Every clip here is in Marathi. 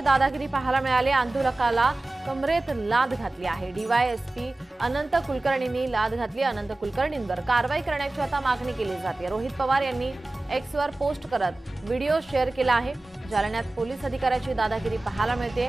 दादागिरी पाहायला मिळाली. आंदोलकाला कमरेत लाद घातली आहे. डीवायएसपी अनंत कुलकर्णींनी लाद घातली. अनंत कुलकर्णींवर कारवाई करण्याची आता मागणी केली जाते. रोहित पवार यांनी एक्सवर पोस्ट करत व्हिडिओ शेअर केला आहे. जालन्यात पोलीस अधिकाऱ्याची दादागिरी पाहायला मिळते.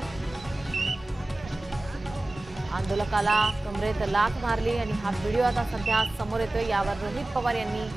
आंदोलकाला कमरेत लाथ मारली आणि हा व्हिडिओ आता सध्या समोर येतोय. यावर रोहित पवार यांनी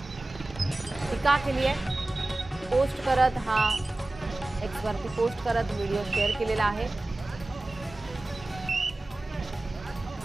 टीका केली आहे. पोस्ट करत हा एक्सवरती पोस्ट करत व्हिडिओ शेअर केलेला आहे.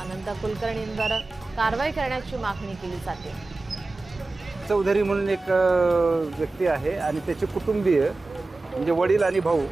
अनंत कुलकर्णींवर कारवाई करण्याची मागणी केली जाते. चौधरी म्हणून एक व्यक्ती आहे आणि त्याचे कुटुंबीय म्हणजे वडील आणि भाऊ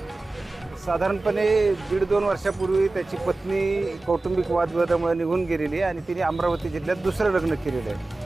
साधारणपणे दीड दोन वर्षापूर्वी त्याची पत्नी कौटुंबिक वादविवादामुळे निघून गेलेली आहे आणि तिने अमरावती जिल्ह्यात दुसरं लग्न केलेलं आहे.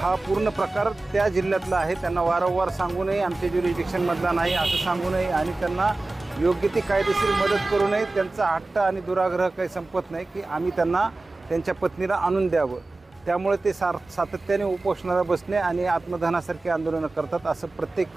हा पूर्ण प्रकार त्या जिल्ह्यातला आहे. त्यांना वारंवार सांगू नये आमच्या ज्युरिडिक्शनमधला नाही असं सांगू नये आणि त्यांना योग्य ती कायदेशीर मदत करू नये. त्यांचा हट्ट आणि दुराग्रह काही संपत नाही की आम्ही त्यांना त्यांच्या पत्नीला आणून द्यावं. त्यामुळे ते सार सातत्याने उपोषणाला बसणे आणि आत्मदहनासारखे आंदोलनं करतात असं प्रत्येक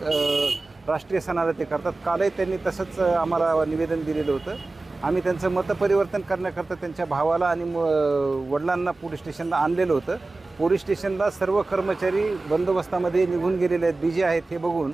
राष्ट्रीय सणाला ते करतात. कालही त्यांनी तसंच आम्हाला निवेदन दिलेलं होतं. आम्ही त्यांचं मतपरिवर्तन करण्याकरता त्यांच्या भावाला आणि म- वडिलांना पोलीस स्टेशनला आणलेलं होतं. पोलीस स्टेशनला सर्व कर्मचारी बंदोबस्तामध्ये निघून गेलेले आहेत. बिजी आहेत हे बघून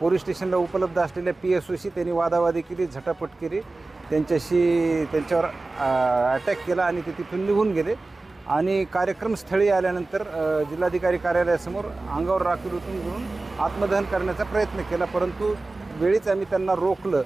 पोलीस स्टेशनला उपलब्ध असलेल्या पी एस ओशी त्यांनी वादावादी केली झटापट केली. त्यांच्याशी त्यांच्यावर अटॅक केला आणि ते तिथून निघून गेले. आणि कार्यक्रम स्थळी आल्यानंतर जिल्हाधिकारी कार्यालयासमोर अंगावर राखील उतरून घेऊन आत्मदहन करण्याचा प्रयत्न केला. परंतु वेळीच आम्ही त्यांना रोखलं.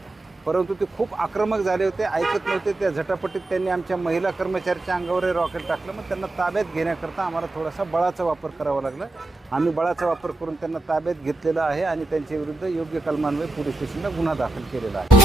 परंतु ते खूप आक्रमक झाले होते ऐकत नव्हते. त्या झटापटीत त्यांनी आमच्या महिला कर्मचाऱ्याच्या अंगावर रॉकेट टाकलं. मग त्यांना ताब्यात घेण्याकरता आम्हाला थोडासा बळाचा वापर करावा लागला. आम्ही बळाचा वापर करून त्यांना ताब्यात घेतलेला आहे आणि त्यांच्या विरुद्ध योग्य कलमान्वये पोलीस स्टेशनला गुन्हा दाखल केलेला आहे.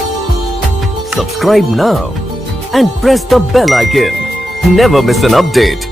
Subscribe now and press the bell icon never miss an update